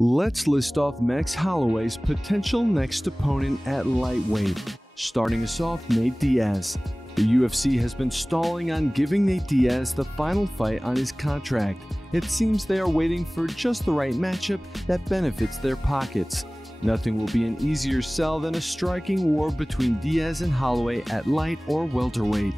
Let's list off Max Holloway's potential next opponent at lightweight. Starting us off, Nate Diaz. The UFC has been stalling on giving Nate Diaz the final fight on his contract. It seems they are waiting for just the right matchup that benefits their pockets. Nothing will be an easier sell than a striking war between Diaz and Holloway at light or welterweight.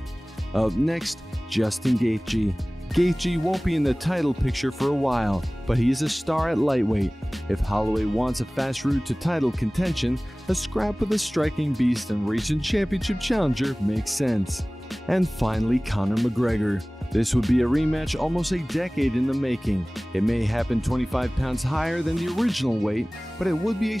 Up next, Justin Gaethje. Gaethje won't be in the title picture for a while, but he is a star at lightweight. If Holloway wants a fast route to title contention, a scrap with a striking beast and recent championship challenger makes sense. And finally, Conor McGregor. This would be a rematch almost a decade in the making. It may happen 25 pounds higher than the original weight, but it would be a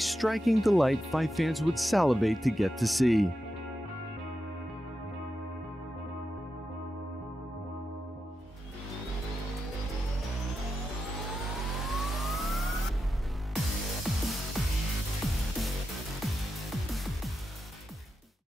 striking delight fight fans would salivate to get to see.